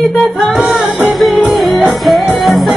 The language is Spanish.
si te va a vivir aquel